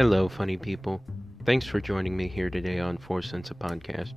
Hello, funny people. Thanks for joining me here today on Four Cents a Podcast.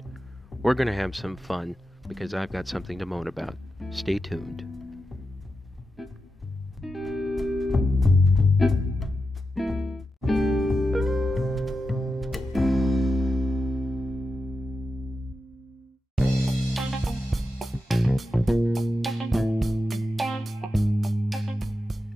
We're going to have some fun because I've got something to moan about. Stay tuned.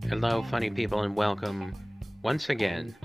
Hello, funny people, and welcome once again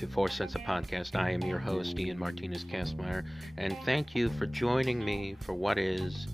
to Four Cents a Podcast. I am your host, Ian Martinez Castmeyer, and thank you for joining me for what is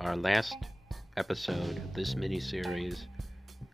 our last episode of this mini series,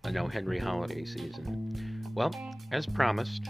an O. Henry holiday season. Well, as promised,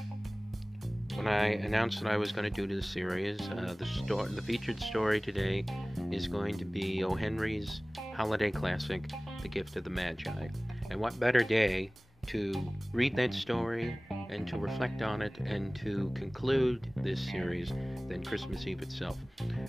when I announced that I was going to do this series, uh, the story, the featured story today is going to be O. Henry's holiday classic, The Gift of the Magi. And what better day to read that story and to reflect on it and to conclude this series than Christmas Eve itself.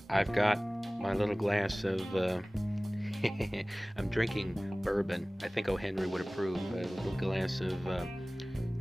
I've got my little glass of. Uh, I'm drinking bourbon. I think O. Henry would approve. A little glass of uh,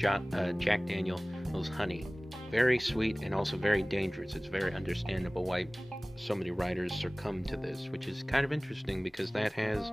uh, Jack Daniel's honey. Very sweet and also very dangerous. It's very understandable why so many writers succumb to this, which is kind of interesting because that has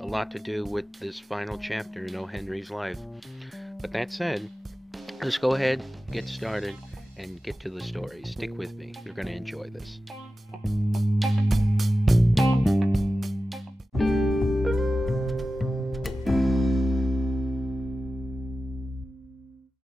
a lot to do with this final chapter in O. Henry's life. But that said, let's go ahead, get started, and get to the story. Stick with me. You're going to enjoy this.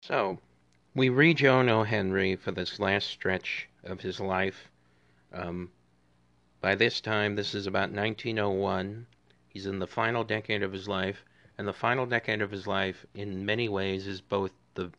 So, we rejoin O. Henry for this last stretch of his life. Um, by this time, this is about 1901. He's in the final decade of his life, and the final decade of his life, in many ways, is both the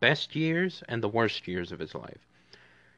best years and the worst years of his life.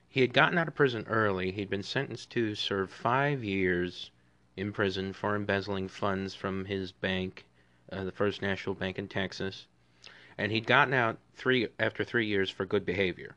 He had gotten out of prison early. He'd been sentenced to serve five years in prison for embezzling funds from his bank, uh, the First National Bank in Texas, and he'd gotten out three after three years for good behavior.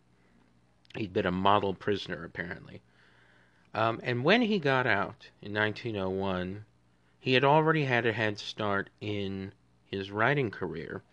He'd been a model prisoner apparently. Um, and when he got out in 1901, he had already had a head start in his writing career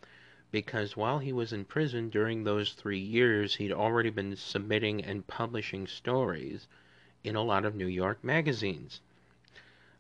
because while he was in prison during those three years, he'd already been submitting and publishing stories in a lot of New York magazines,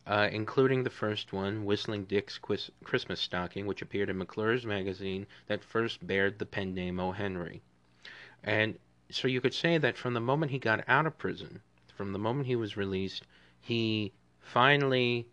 uh, including the first one, Whistling Dick's Quis- Christmas Stocking, which appeared in McClure's magazine that first bared the pen name O. Henry. And so you could say that from the moment he got out of prison, from the moment he was released, he finally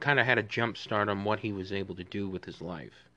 kind of had a jump start on what he was able to do with his life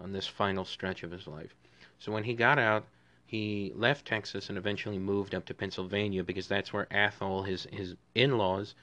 on this final stretch of his life. So when he got out, he left Texas and eventually moved up to Pennsylvania because that's where Athol, his his in-laws,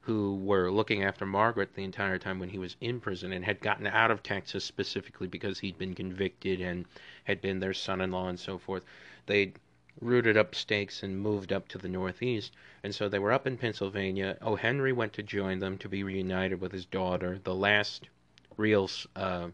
who were looking after Margaret the entire time when he was in prison and had gotten out of Texas specifically because he'd been convicted and had been their son-in-law and so forth. They'd rooted up stakes and moved up to the northeast. And so they were up in Pennsylvania. O. Henry went to join them to be reunited with his daughter, the last real uh,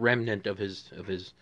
remnant of his of his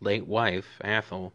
late wife, Athol.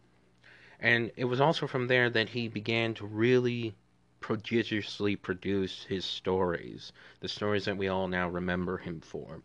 And it was also from there that he began to really prodigiously produce his stories, the stories that we all now remember him for.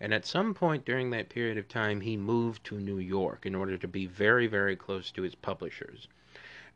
And at some point during that period of time, he moved to New York in order to be very, very close to his publishers.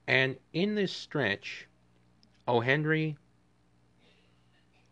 And in this stretch, O. Henry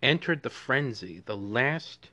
entered the frenzy, the last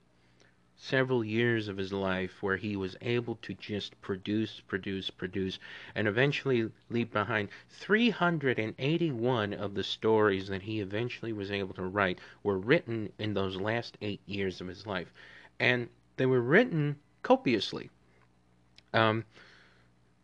several years of his life where he was able to just produce, produce, produce, and eventually leave behind 381 of the stories that he eventually was able to write were written in those last eight years of his life. And they were written copiously. Um,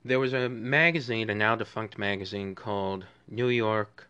there was a magazine, a now defunct magazine called New York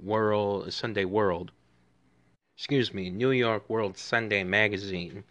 World Sunday World. Excuse me, New York World Sunday Magazine,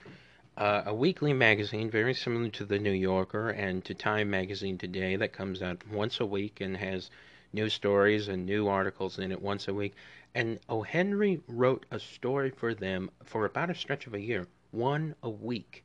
uh, a weekly magazine very similar to the New Yorker and to Time Magazine today that comes out once a week and has new stories and new articles in it once a week. And O. Henry wrote a story for them for about a stretch of a year, one a week.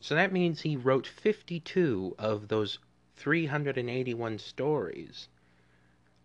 So that means he wrote 52 of those 381 stories.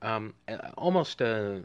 Um, uh, almost uh,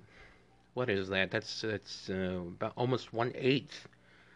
what is that? That's that's uh, about almost one eighth,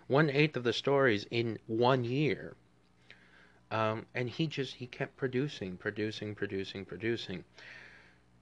one eighth of the stories in one year. Um, and he just he kept producing, producing, producing, producing.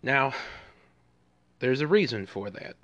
Now, there's a reason for that.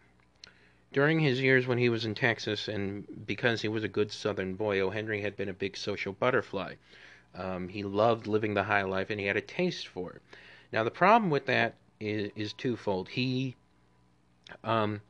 During his years when he was in Texas, and because he was a good Southern boy, O. Henry had been a big social butterfly. Um, he loved living the high life, and he had a taste for it. Now, the problem with that is, is twofold. He, um,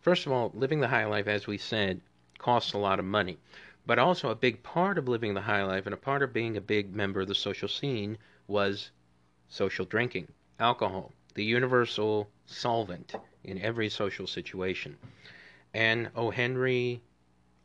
first of all, living the high life, as we said, costs a lot of money. But also, a big part of living the high life and a part of being a big member of the social scene was social drinking, alcohol, the universal solvent in every social situation. And O. Henry,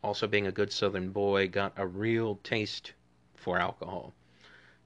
also being a good Southern boy, got a real taste for alcohol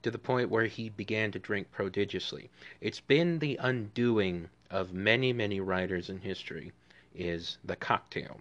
to the point where he began to drink prodigiously. It's been the undoing of many, many writers in history is the cocktail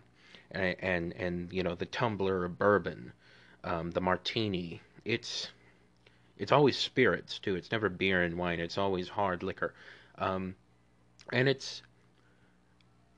and and, and you know the tumbler of bourbon, um, the martini. It's it's always spirits too. It's never beer and wine. It's always hard liquor, um, and it's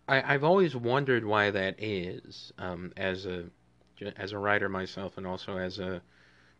I, have always wondered why that is. Um, as a as a writer myself, and also as a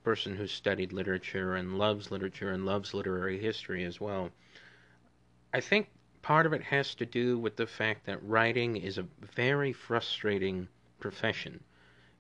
person who studied literature and loves literature and loves literary history as well. I think part of it has to do with the fact that writing is a very frustrating profession.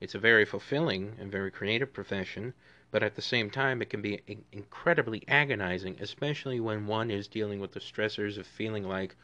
It's a very fulfilling and very creative profession, but at the same time, it can be incredibly agonizing, especially when one is dealing with the stressors of feeling like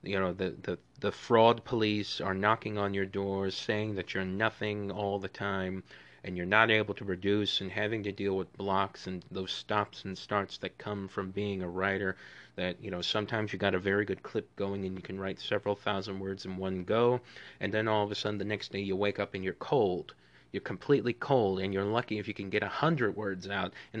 you know the, the the fraud police are knocking on your doors saying that you're nothing all the time and you're not able to produce and having to deal with blocks and those stops and starts that come from being a writer that you know sometimes you got a very good clip going and you can write several thousand words in one go and then all of a sudden the next day you wake up and you're cold you're completely cold and you're lucky if you can get a hundred words out in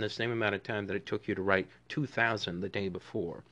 the same amount of time that it took you to write 2000 the day before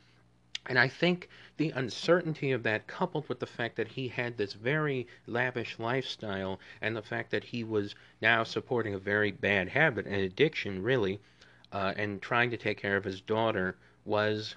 and I think the uncertainty of that, coupled with the fact that he had this very lavish lifestyle, and the fact that he was now supporting a very bad habit, an addiction, really, uh, and trying to take care of his daughter, was.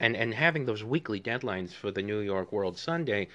And, and having those weekly deadlines for the New York World Sunday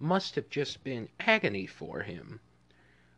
must have just been agony for him.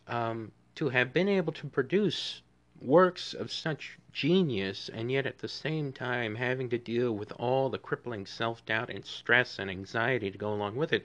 Um, to have been able to produce works of such genius and yet at the same time having to deal with all the crippling self doubt and stress and anxiety to go along with it,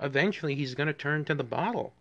eventually he's going to turn to the bottle.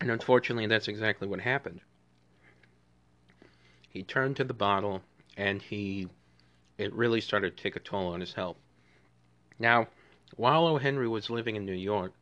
And unfortunately, that's exactly what happened. He turned to the bottle and he it really started to take a toll on his health. Now, while O. Henry was living in New York,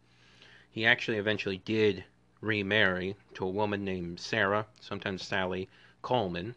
he actually eventually did remarry to a woman named Sarah, sometimes Sally Coleman,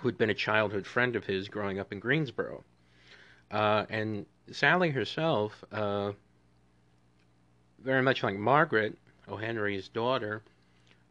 who'd been a childhood friend of his growing up in Greensboro. Uh, and Sally herself, uh, very much like Margaret, O. Henry's daughter,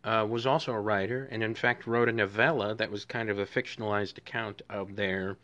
uh, was also a writer, and in fact wrote a novella that was kind of a fictionalized account of their,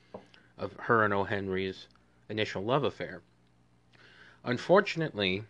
of her and O. Henry's initial love affair. Unfortunately,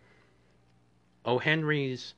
O. Henry's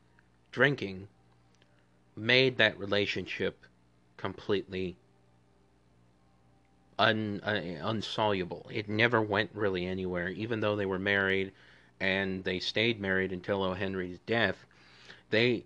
drinking made that relationship completely un, uh, unsoluble. It never went really anywhere, even though they were married and they stayed married until O. Henry's death. They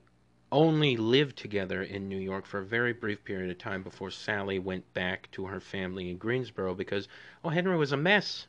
only lived together in New York for a very brief period of time before Sally went back to her family in Greensboro because oh Henry was a mess.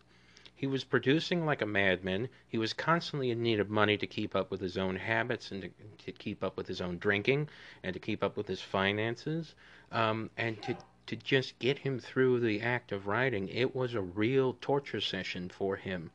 He was producing like a madman. He was constantly in need of money to keep up with his own habits and to, to keep up with his own drinking and to keep up with his finances. Um, and to, to just get him through the act of writing, it was a real torture session for him.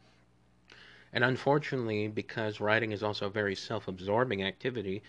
And unfortunately, because writing is also a very self absorbing activity,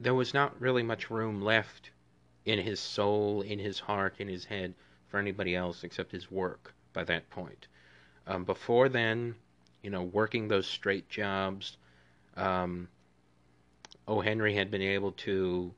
there was not really much room left in his soul, in his heart, in his head for anybody else except his work by that point. Um, before then, you know, working those straight jobs, um, O. Henry had been able to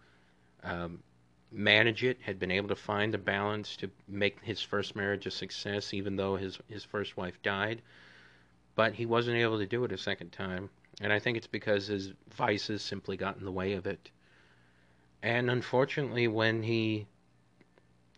um, manage it, had been able to find a balance to make his first marriage a success, even though his his first wife died. But he wasn't able to do it a second time, and I think it's because his vices simply got in the way of it. And unfortunately, when he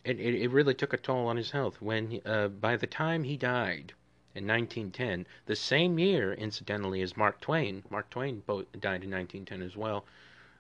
it, it, it really took a toll on his health. When he, uh, by the time he died, in 1910, the same year, incidentally, as Mark Twain. Mark Twain died in 1910 as well.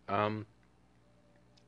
Um,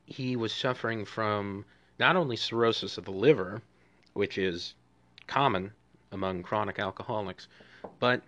he was suffering from not only cirrhosis of the liver, which is common among chronic alcoholics, but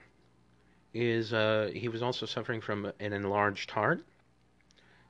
is uh, he was also suffering from an enlarged heart.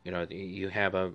You know, you have a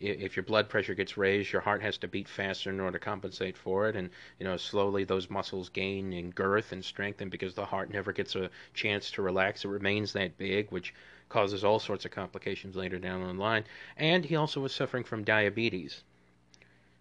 if your blood pressure gets raised, your heart has to beat faster in order to compensate for it, and you know slowly those muscles gain in girth and strength, and because the heart never gets a chance to relax, it remains that big, which causes all sorts of complications later down the line. And he also was suffering from diabetes,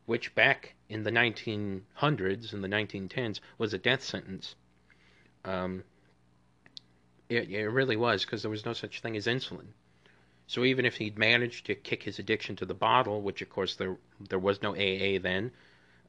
which back in the 1900s and the 1910s was a death sentence. Um, it, it really was because there was no such thing as insulin. So even if he'd managed to kick his addiction to the bottle, which of course there there was no AA then,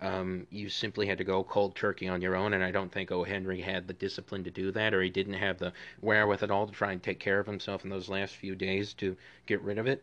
um, you simply had to go cold turkey on your own. And I don't think O. Henry had the discipline to do that, or he didn't have the wherewithal to try and take care of himself in those last few days to get rid of it.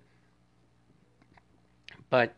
But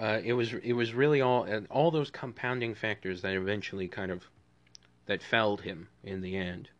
uh, it was it was really all all those compounding factors that eventually kind of that felled him in the end.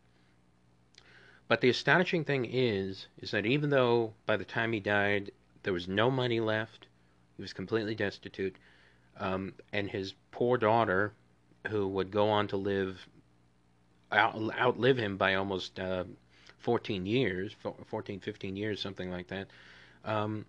But the astonishing thing is, is that even though by the time he died there was no money left, he was completely destitute, um, and his poor daughter, who would go on to live out, outlive him by almost uh, 14 years, 14, 15 years, something like that. Um,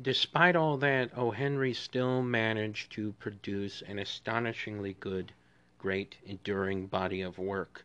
despite all that, O. Henry still managed to produce an astonishingly good, great, enduring body of work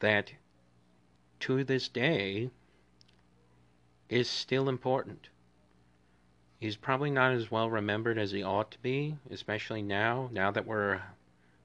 that to this day is still important. He's probably not as well remembered as he ought to be, especially now, now that we're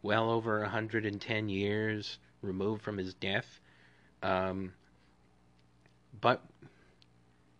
well over 110 years removed from his death. Um, but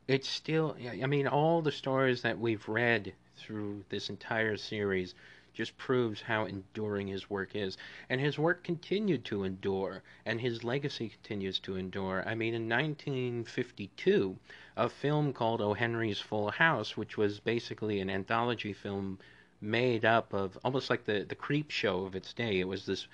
it's still, I mean, all the stories that we've read through this entire series just proves how enduring his work is. And his work continued to endure, and his legacy continues to endure. I mean, in 1952, a film called O. Henry's Full House, which was basically an anthology film made up of almost like the, the Creepshow of its day. It was this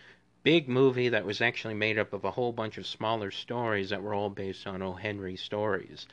big movie that was actually made up of a whole bunch of smaller stories that were all based on O. Henry stories.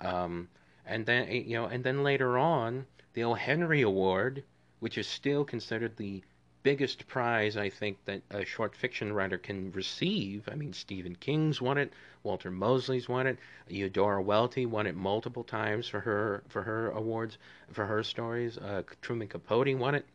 Um, and then you know, and then later on, the O. Henry Award which is still considered the biggest prize I think that a short fiction writer can receive. I mean, Stephen King's won it, Walter Mosley's won it, Eudora Welty won it multiple times for her for her awards for her stories. Uh, Truman Capote won it.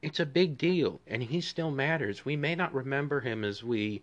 It's a big deal, and he still matters. We may not remember him as we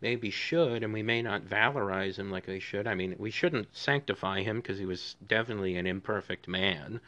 maybe should, and we may not valorize him like we should. I mean, we shouldn't sanctify him because he was definitely an imperfect man.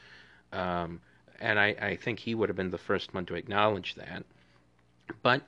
Um, and I, I think he would have been the first one to acknowledge that. But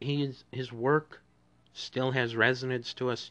he's, his work still has resonance to us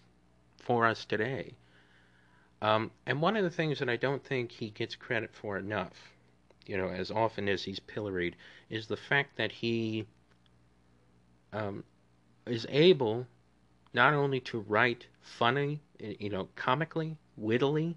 for us today. Um, and one of the things that I don't think he gets credit for enough, you know, as often as he's pilloried, is the fact that he um, is able not only to write funny, you know, comically, wittily,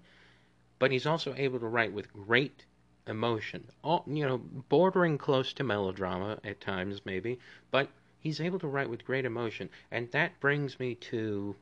but he's also able to write with great emotion. All, you know, bordering close to melodrama at times, maybe, but he's able to write with great emotion. And that brings me to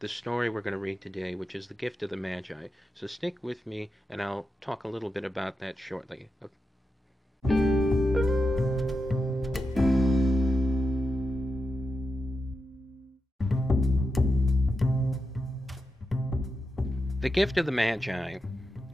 the story we're going to read today, which is The Gift of the Magi. So stick with me, and I'll talk a little bit about that shortly. Okay. The Gift of the Magi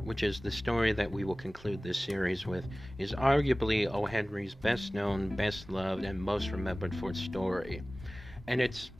which is the story that we will conclude this series with, is arguably O. Henry's best known, best loved, and most remembered for its story. And it's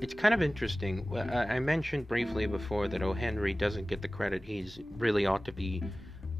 it's kind of interesting. I mentioned briefly before that O. Henry doesn't get the credit he's really ought to be,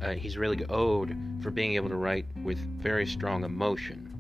uh, he's really owed for being able to write with very strong emotion.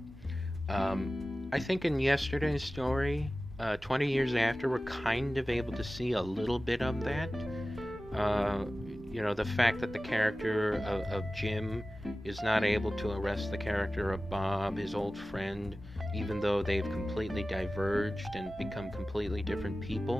Um, I think in yesterday's story, uh, 20 years after, we're kind of able to see a little bit of that. Uh, you know, the fact that the character of, of, Jim is not able to arrest the character of Bob, his old friend, even though they've completely diverged and become completely different people.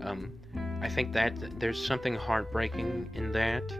Um, I think that there's something heartbreaking in that,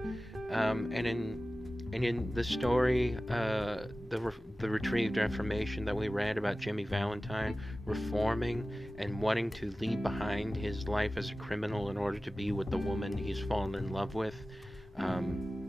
um, and in and in the story, uh, the re- the Retrieved Reformation that we read about Jimmy Valentine reforming and wanting to leave behind his life as a criminal in order to be with the woman he's fallen in love with, um,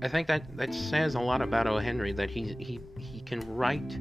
I think that that says a lot about O. Henry that he he he can write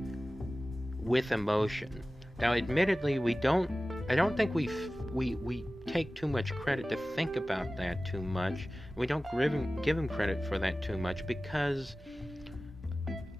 with emotion. Now, admittedly, we don't. I don't think we we we take too much credit to think about that too much. We don't give him give him credit for that too much because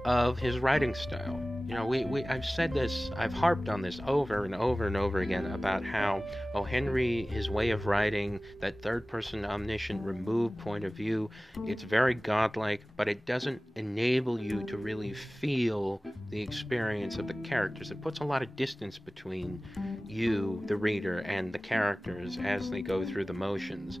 of his writing style. You know, we, we I've said this, I've harped on this over and over and over again about how O. Henry, his way of writing, that third person omniscient removed point of view, it's very godlike, but it doesn't enable you to really feel the experience of the characters. It puts a lot of distance between you, the reader, and the characters as they go through the motions.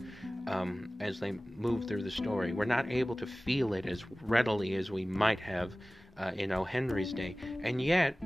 Um, as they move through the story. We're not able to feel it as readily as we might have uh, in O. Henry's day. And yet,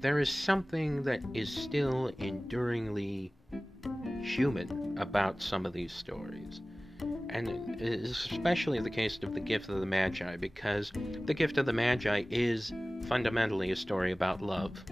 there is something that is still enduringly human about some of these stories. And it is especially the case of the Gift of the Magi, because the Gift of the Magi is fundamentally a story about love.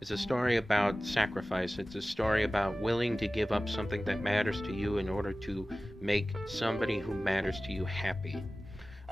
It's a story about sacrifice. It's a story about willing to give up something that matters to you in order to make somebody who matters to you happy.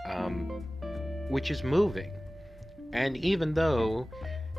Um, which is moving. And even though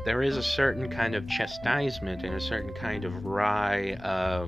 there is a certain kind of chastisement and a certain kind of wry, uh,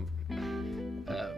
uh,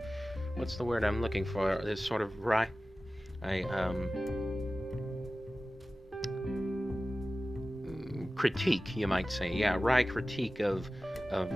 what's the word I'm looking for? This sort of wry, I, um, critique, you might say. Yeah, wry critique of, of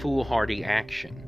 foolhardy action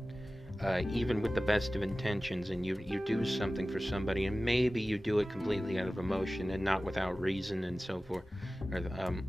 uh, even with the best of intentions, and you you do something for somebody, and maybe you do it completely out of emotion and not without reason and so forth. Or, um,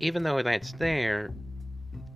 even though that's there,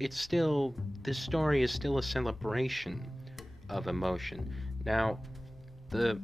it's still this story is still a celebration of emotion. Now, the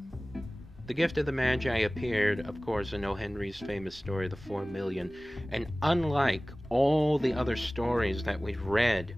the Gift of the Magi appeared, of course, in O. Henry's famous story, The Four Million, and unlike all the other stories that we've read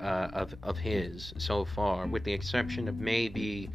uh, of, of his so far, with the exception of maybe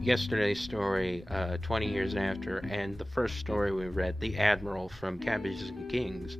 yesterday's story, uh, 20 years after, and the first story we read, The Admiral from Cabbages and Kings.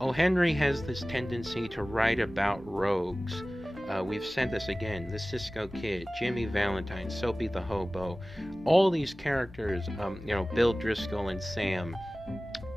O. Henry has this tendency to write about rogues. Uh, we've said this again the Cisco Kid, Jimmy Valentine, Soapy the Hobo, all these characters, um, you know, Bill Driscoll and Sam,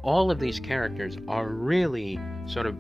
all of these characters are really sort of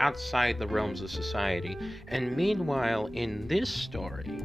outside the realms of society. And meanwhile, in this story,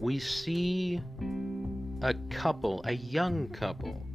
we see a couple, a young couple,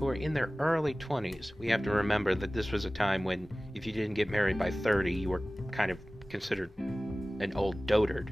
who are in their early 20s. We have to remember that this was a time when if you didn't get married by 30, you were kind of considered an old dotard,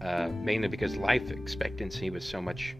uh, mainly because life expectancy was so much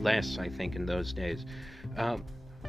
less, I think, in those days. Um,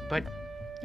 but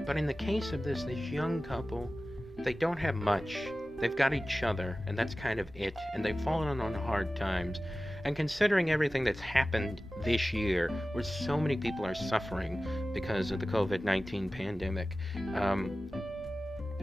but in the case of this, this young couple, they don't have much. They've got each other, and that's kind of it. And they've fallen on hard times. And considering everything that's happened this year, where so many people are suffering because of the COVID 19 pandemic, um,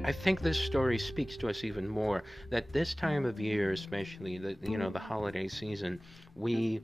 I think this story speaks to us even more that this time of year, especially the you know the holiday season, we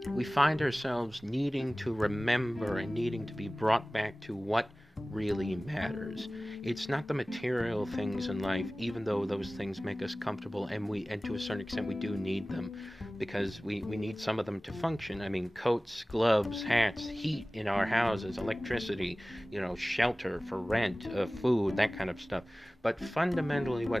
we find ourselves needing to remember and needing to be brought back to what really matters. It's not the material things in life, even though those things make us comfortable and we and to a certain extent we do need them because we, we need some of them to function. I mean coats, gloves, hats, heat in our houses, electricity, you know, shelter for rent, uh, food, that kind of stuff. But fundamentally what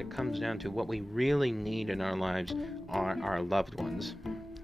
it comes down to what we really need in our lives are our loved ones,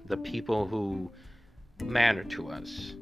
the people who matter to us.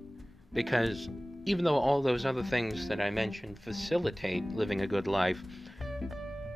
Because even though all those other things that I mentioned facilitate living a good life,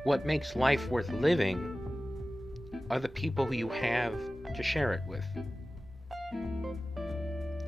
what makes life worth living are the people who you have to share it with.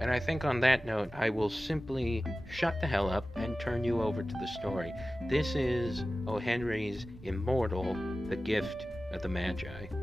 And I think on that note, I will simply shut the hell up and turn you over to the story. This is O. Henry's Immortal, The Gift of the Magi.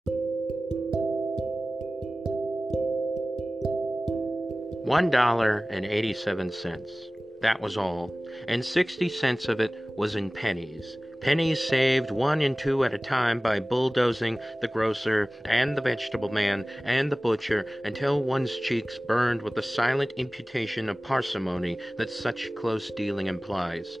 $1.87. That was all, and 60 cents of it was in pennies. Pennies saved one and two at a time by bulldozing the grocer and the vegetable man and the butcher until one's cheeks burned with the silent imputation of parsimony that such close dealing implies.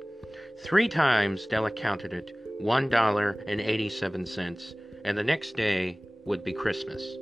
Three times Della counted it, one dollar and eighty-seven cents, and the next day would be Christmas.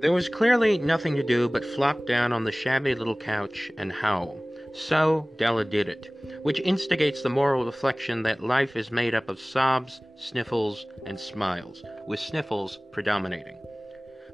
There was clearly nothing to do but flop down on the shabby little couch and howl. So Della did it, which instigates the moral reflection that life is made up of sobs, sniffles, and smiles, with sniffles predominating.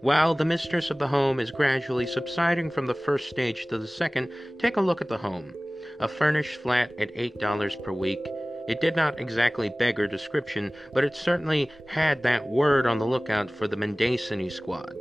While the mistress of the home is gradually subsiding from the first stage to the second, take a look at the home. A furnished flat at $8 per week. It did not exactly beggar description, but it certainly had that word on the lookout for the mendacity squad.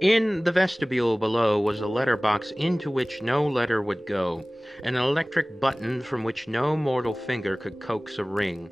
In the vestibule below was a letter box into which no letter would go, an electric button from which no mortal finger could coax a ring.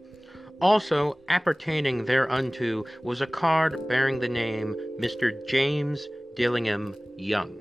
Also, appertaining thereunto was a card bearing the name Mr. James Dillingham Young.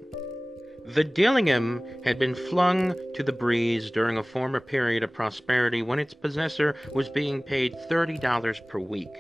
The Dillingham had been flung to the breeze during a former period of prosperity when its possessor was being paid $30 per week.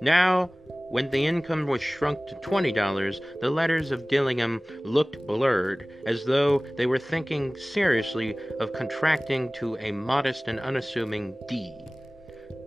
Now, when the income was shrunk to $20, the letters of Dillingham looked blurred, as though they were thinking seriously of contracting to a modest and unassuming D.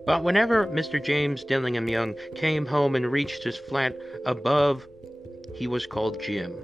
But whenever Mr. James Dillingham Young came home and reached his flat above, he was called Jim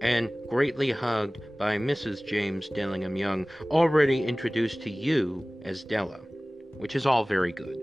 and greatly hugged by Mrs. James Dillingham Young, already introduced to you as Della, which is all very good.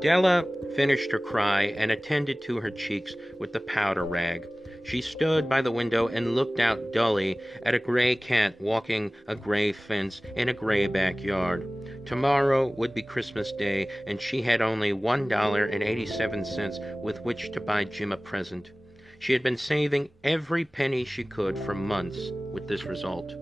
Della finished her cry and attended to her cheeks with the powder rag. She stood by the window and looked out dully at a gray cat walking a gray fence in a gray backyard. Tomorrow would be Christmas Day, and she had only one dollar and eighty-seven cents with which to buy Jim a present. She had been saving every penny she could for months with this result.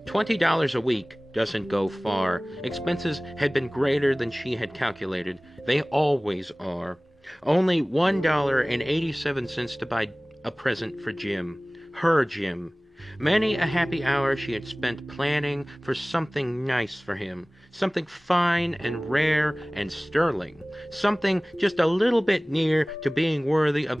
Twenty dollars a week doesn't go far. Expenses had been greater than she had calculated. They always are. Only one dollar and eighty-seven cents to buy a present for Jim. Her Jim. Many a happy hour she had spent planning for something nice for him, something fine and rare and sterling, something just a little bit near to being worthy of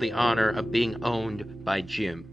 the honor of being owned by Jim.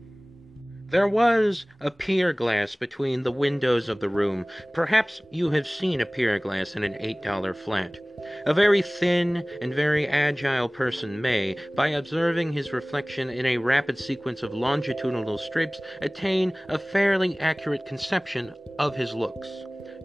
There was a pier glass between the windows of the room. Perhaps you have seen a pier glass in an $8 flat. A very thin and very agile person may, by observing his reflection in a rapid sequence of longitudinal strips, attain a fairly accurate conception of his looks.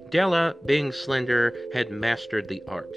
Della, being slender, had mastered the art.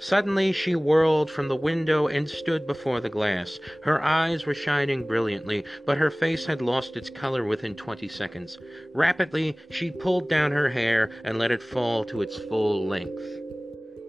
Suddenly she whirled from the window and stood before the glass. Her eyes were shining brilliantly, but her face had lost its color within twenty seconds. Rapidly she pulled down her hair and let it fall to its full length.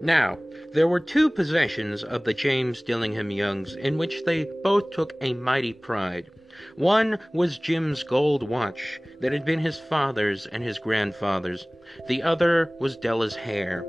Now, there were two possessions of the James Dillingham Youngs in which they both took a mighty pride. One was Jim's gold watch that had been his father's and his grandfather's. The other was Della's hair.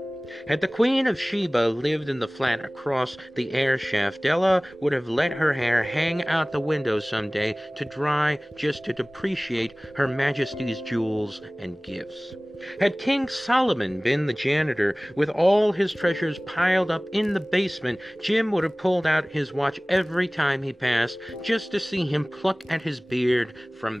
Had the Queen of Sheba lived in the flat across the air shaft, Della would have let her hair hang out the window some day to dry just to depreciate Her Majesty's jewels and gifts. Had King Solomon been the janitor, with all his treasures piled up in the basement, Jim would have pulled out his watch every time he passed, just to see him pluck at his beard from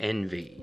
envy.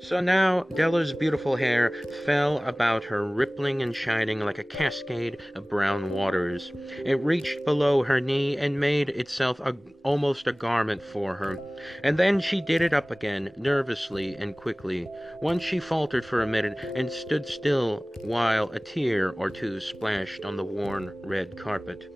So now Della's beautiful hair fell about her, rippling and shining like a cascade of brown waters. It reached below her knee and made itself a, almost a garment for her. And then she did it up again, nervously and quickly. Once she faltered for a minute and stood still while a tear or two splashed on the worn red carpet.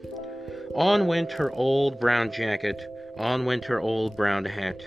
On went her old brown jacket, on went her old brown hat.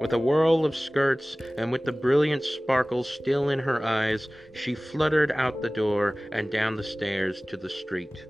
With a whirl of skirts and with the brilliant sparkle still in her eyes, she fluttered out the door and down the stairs to the street.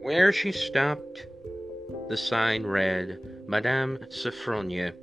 Where she stopped, the sign read, Madame Sophronia,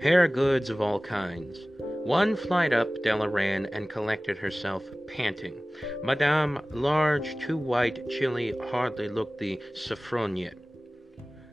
hair goods of all kinds. One flight up, Della ran and collected herself, panting. Madame, large, too white, chilly, hardly looked the Sophronia.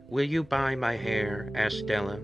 Will you buy my hair? asked Della.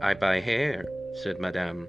I buy hair, said Madame.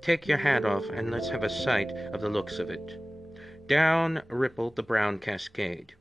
Take your hat off and let's have a sight of the looks of it. Down rippled the brown cascade.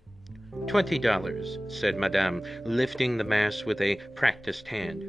Twenty dollars, said Madame, lifting the mass with a practised hand.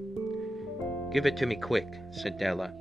Give it to me quick, said Della.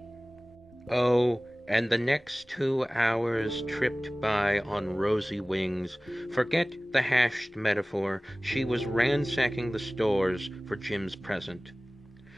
Oh, and the next two hours tripped by on rosy wings. Forget the hashed metaphor. She was ransacking the stores for Jim's present.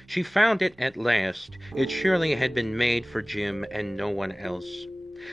She found it at last. It surely had been made for Jim and no one else.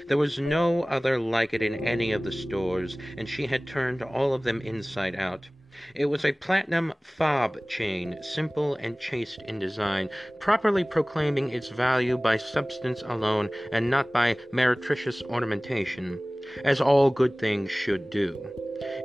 There was no other like it in any of the stores, and she had turned all of them inside out. It was a platinum fob chain, simple and chaste in design, properly proclaiming its value by substance alone and not by meretricious ornamentation, as all good things should do.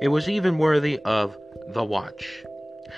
It was even worthy of the watch.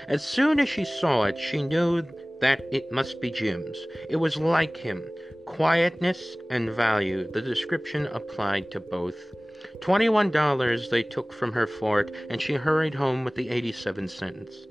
As soon as she saw it, she knew that it must be Jim's. It was like him. Quietness and value, the description applied to both. Twenty-one dollars they took from her for it, and she hurried home with the eighty-seven cents.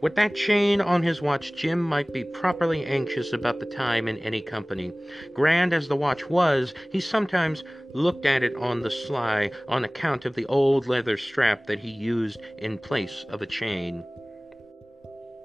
With that chain on his watch, Jim might be properly anxious about the time in any company. Grand as the watch was, he sometimes looked at it on the sly on account of the old leather strap that he used in place of a chain.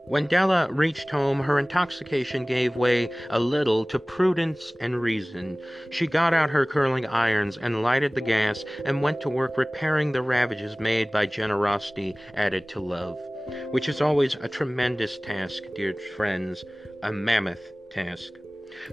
When Della reached home, her intoxication gave way a little to prudence and reason. She got out her curling irons and lighted the gas and went to work repairing the ravages made by generosity added to love, which is always a tremendous task, dear friends, a mammoth task.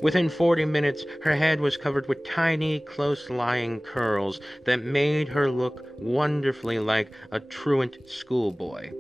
Within forty minutes, her head was covered with tiny, close lying curls that made her look wonderfully like a truant schoolboy.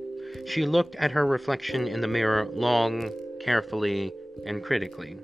She looked at her reflection in the mirror long, carefully, and critically.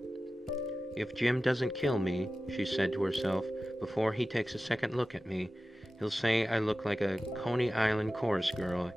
If Jim doesn't kill me, she said to herself, before he takes a second look at me, he'll say I look like a Coney Island chorus girl.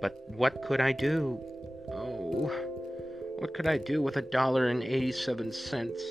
But what could I do? Oh, what could I do with a dollar and eighty-seven cents?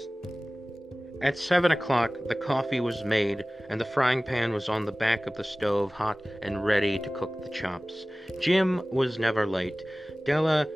At seven o'clock the coffee was made, and the frying pan was on the back of the stove, hot and ready to cook the chops. Jim was never late. Della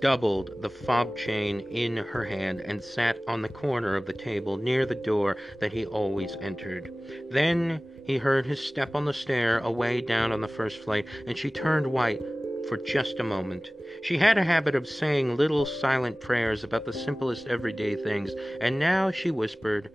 doubled the fob chain in her hand and sat on the corner of the table near the door that he always entered. Then he heard his step on the stair away down on the first flight, and she turned white for just a moment. She had a habit of saying little silent prayers about the simplest everyday things, and now she whispered,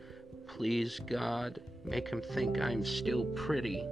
Please, God, make him think I'm still pretty.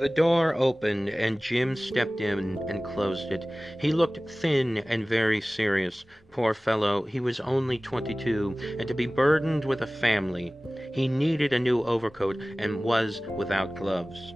The door opened, and Jim stepped in and closed it. He looked thin and very serious. Poor fellow, he was only twenty two, and to be burdened with a family. He needed a new overcoat and was without gloves.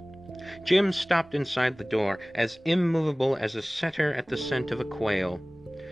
Jim stopped inside the door, as immovable as a setter at the scent of a quail.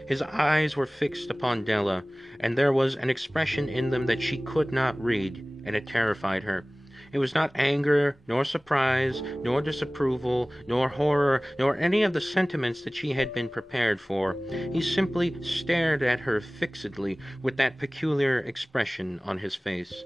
His eyes were fixed upon Della, and there was an expression in them that she could not read, and it terrified her. It was not anger, nor surprise, nor disapproval, nor horror, nor any of the sentiments that she had been prepared for. He simply stared at her fixedly with that peculiar expression on his face.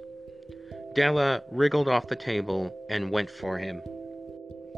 Della wriggled off the table and went for him.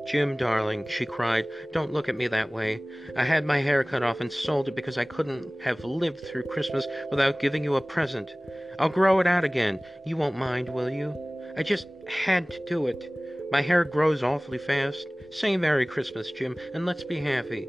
Jim, darling, she cried, don't look at me that way. I had my hair cut off and sold it because I couldn't have lived through Christmas without giving you a present. I'll grow it out again. You won't mind, will you? I just had to do it. My hair grows awfully fast. Say Merry Christmas, Jim, and let's be happy.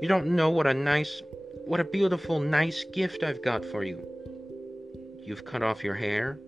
You don't know what a nice, what a beautiful, nice gift I've got for you. You've cut off your hair?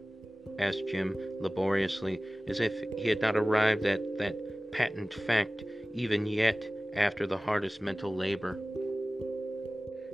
asked Jim laboriously, as if he had not arrived at that patent fact even yet after the hardest mental labor.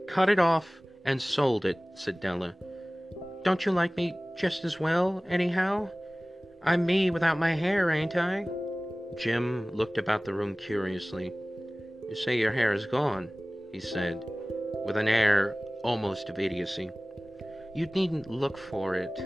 Cut it off and sold it, said Della. Don't you like me just as well, anyhow? I'm me without my hair, ain't I? Jim looked about the room curiously. You say your hair is gone, he said, with an air almost of idiocy. You needn't look for it,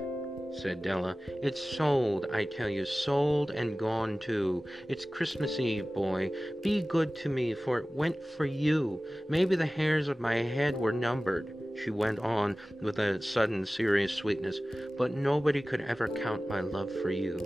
said Della. It's sold, I tell you, sold and gone too. It's Christmas Eve, boy. Be good to me, for it went for you. Maybe the hairs of my head were numbered, she went on with a sudden serious sweetness, but nobody could ever count my love for you.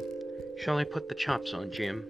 Shall I put the chops on, Jim?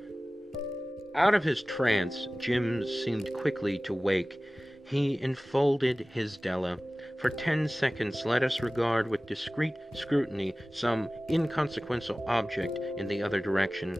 Out of his trance, Jim seemed quickly to wake. He enfolded his Della. For ten seconds let us regard with discreet scrutiny some inconsequential object in the other direction.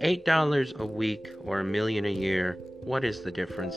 Eight dollars a week or a million a year, what is the difference?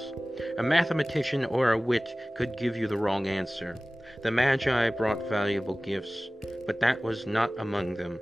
A mathematician or a wit could give you the wrong answer. The Magi brought valuable gifts, but that was not among them.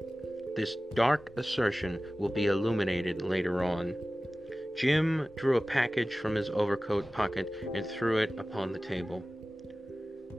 This dark assertion will be illuminated later on. Jim drew a package from his overcoat pocket and threw it upon the table.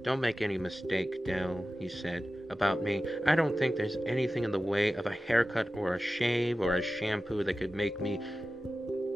Don't make any mistake, Dell, he said, about me. I don't think there's anything in the way of a haircut or a shave or a shampoo that could make me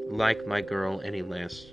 like my girl any less.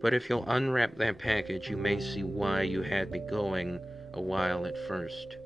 But if you'll unwrap that package, you may see why you had me going a while at first.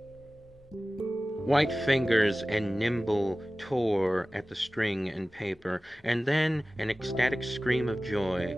White fingers and nimble tore at the string and paper, and then an ecstatic scream of joy,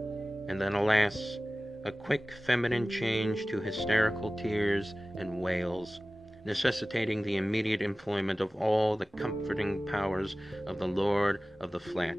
and then, alas, a quick feminine change to hysterical tears and wails, necessitating the immediate employment of all the comforting powers of the Lord of the Flat.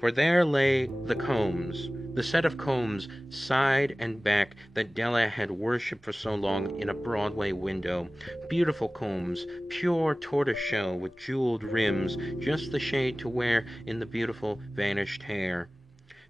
For there lay the combs, the set of combs, side and back, that Della had worshipped for so long in a Broadway window. Beautiful combs, pure tortoiseshell with jeweled rims, just the shade to wear in the beautiful vanished hair.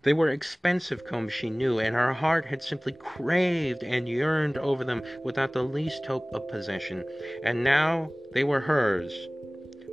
They were expensive combs, she knew, and her heart had simply craved and yearned over them without the least hope of possession. And now they were hers.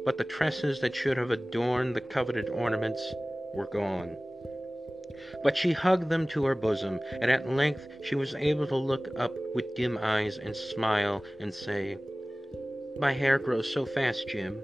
But the tresses that should have adorned the coveted ornaments were gone. But she hugged them to her bosom, and at length she was able to look up with dim eyes and smile and say, My hair grows so fast, Jim.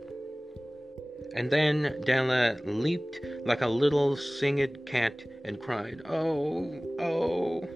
And then Della leaped like a little singed cat and cried, Oh, oh.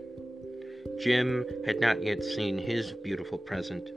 Jim had not yet seen his beautiful present.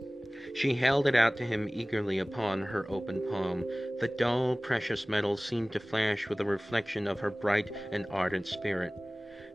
She held it out to him eagerly upon her open palm. The dull, precious metal seemed to flash with a reflection of her bright and ardent spirit.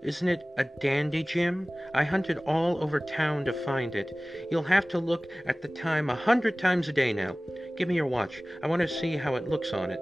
Isn't it a dandy, Jim? I hunted all over town to find it. You'll have to look at the time a hundred times a day now. Give me your watch. I want to see how it looks on it.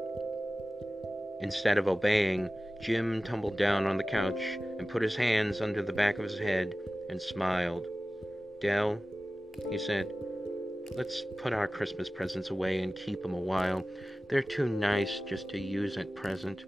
Instead of obeying, Jim tumbled down on the couch and put his hands under the back of his head and smiled. Dell, he said, let's put our Christmas presents away and keep 'em a while. They're too nice just to use at present.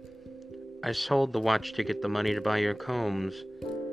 I sold the watch to get the money to buy your combs,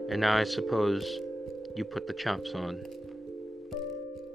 and now I suppose you put the chops on.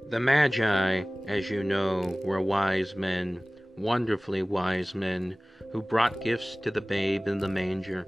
The Magi, as you know, were wise men, wonderfully wise men, who brought gifts to the babe in the manger.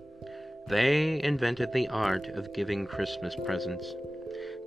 They invented the art of giving Christmas presents.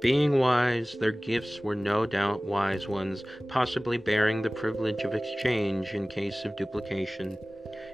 Being wise, their gifts were no doubt wise ones, possibly bearing the privilege of exchange in case of duplication.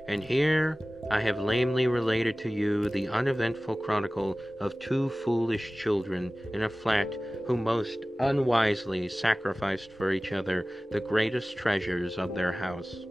And here I have lamely related to you the uneventful chronicle of two foolish children in a flat who most unwisely sacrificed for each other the greatest treasures of their house.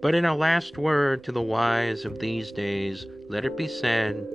But in a last word to the wise of these days, let it be said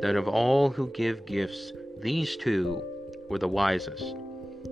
that of all who give gifts, these two were the wisest.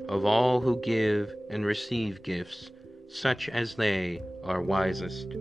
Of all who give and receive gifts, such as they are wisest.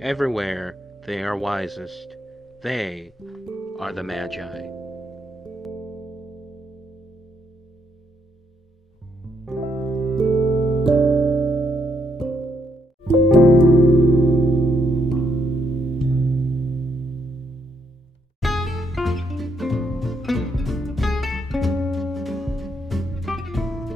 Everywhere they are wisest. They are the Magi.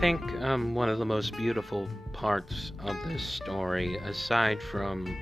Think um, one of the most beautiful parts of this story, aside from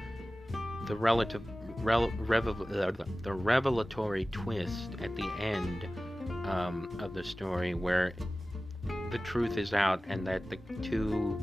the relative rel, uh, the revelatory twist at the end um, of the story, where the truth is out and that the two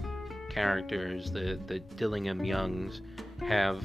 characters, the the Dillingham Youngs, have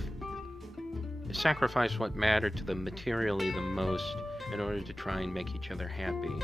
sacrificed what mattered to them materially the most in order to try and make each other happy.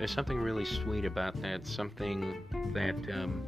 There's something really sweet about that, something that um,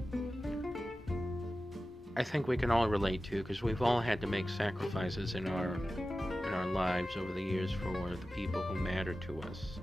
I think we can all relate to because we've all had to make sacrifices in our in our lives over the years for the people who matter to us.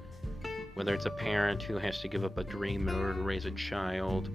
Whether it's a parent who has to give up a dream in order to raise a child,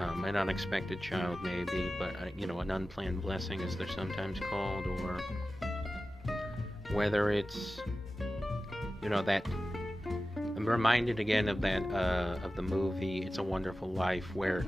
um, an unexpected child maybe, but uh, you know an unplanned blessing as they're sometimes called, or whether it's you know that I'm reminded again of that uh, of the movie It's a Wonderful Life where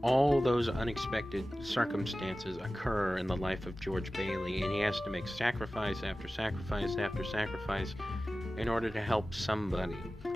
all those unexpected circumstances occur in the life of George Bailey, and he has to make sacrifice after sacrifice after sacrifice in order to help somebody,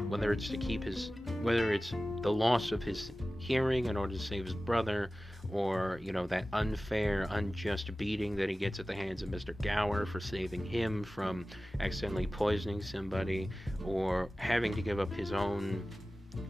whether it's to keep his, whether it's the loss of his hearing in order to save his brother, or you know that unfair, unjust beating that he gets at the hands of Mr. Gower for saving him from accidentally poisoning somebody, or having to give up his own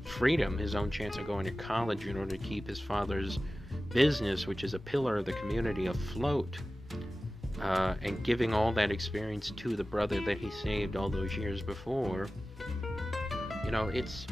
freedom, his own chance of going to college in order to keep his father's business, which is a pillar of the community, afloat. Uh, and giving all that experience to the brother that he saved all those years before, you know, it's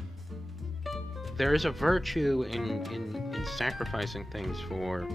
there is a virtue in, in, in sacrificing things for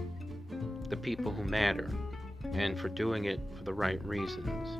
the people who matter and for doing it for the right reasons.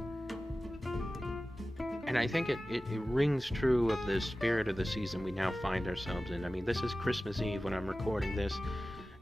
And I think it, it, it, rings true of the spirit of the season we now find ourselves in. I mean, this is Christmas Eve when I'm recording this,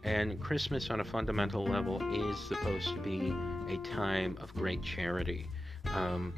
and Christmas on a fundamental level is supposed to be a time of great charity. Um,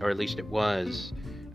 or at least it was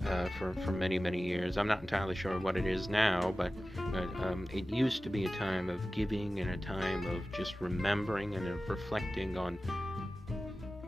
uh, for, for many, many years. I'm not entirely sure what it is now, but uh, um, it used to be a time of giving and a time of just remembering and of reflecting on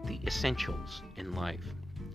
the essentials in life.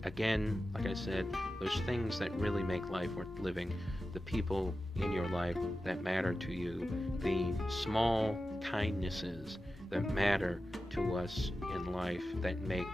Again, like I said, those things that really make life worth living, the people in your life that matter to you, the small kindnesses that matter to us in life that make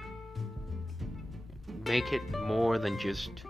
make it more than just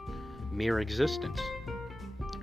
mere existence.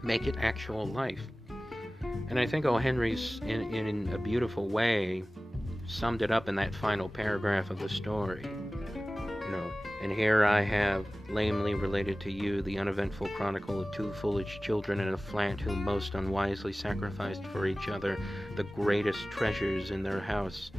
Make it actual life. And I think O. Henry's, in, in a beautiful way, summed it up in that final paragraph of the story. You know, and here I have lamely related to you the uneventful chronicle of two foolish children in a flat who most unwisely sacrificed for each other the greatest treasures in their house.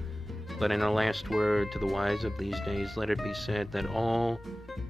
But in a last word to the wise of these days, let it be said that all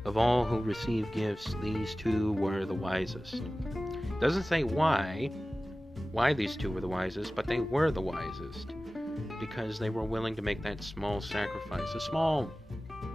of all who received gifts, these two were the wisest. It Doesn't say why, why these two were the wisest, but they were the wisest because they were willing to make that small sacrifice, a small,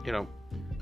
you know,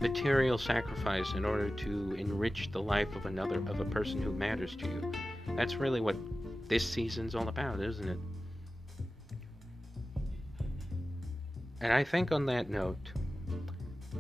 material sacrifice in order to enrich the life of another, of a person who matters to you. That's really what this season's all about, isn't it? And I think on that note,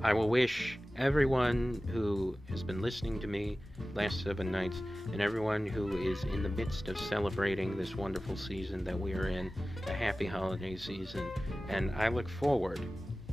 I will wish everyone who has been listening to me last seven nights and everyone who is in the midst of celebrating this wonderful season that we are in, a happy holiday season. And I look forward,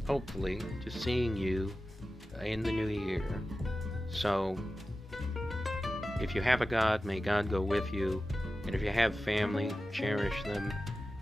hopefully, to seeing you in the new year. So, if you have a God, may God go with you. And if you have family, cherish them.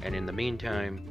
And in the meantime,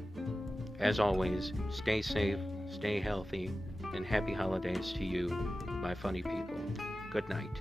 as always, stay safe, stay healthy, and happy holidays to you, my funny people. Good night.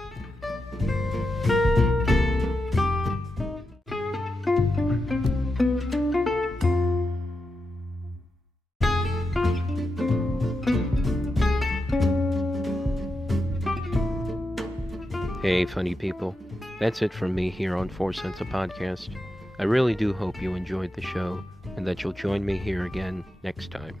Hey, funny people. That's it from me here on Four Cents a Podcast. I really do hope you enjoyed the show and that you'll join me here again next time.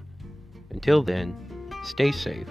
Until then, stay safe,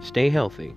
stay healthy,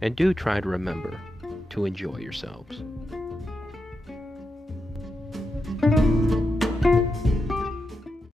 and do try to remember to enjoy yourselves.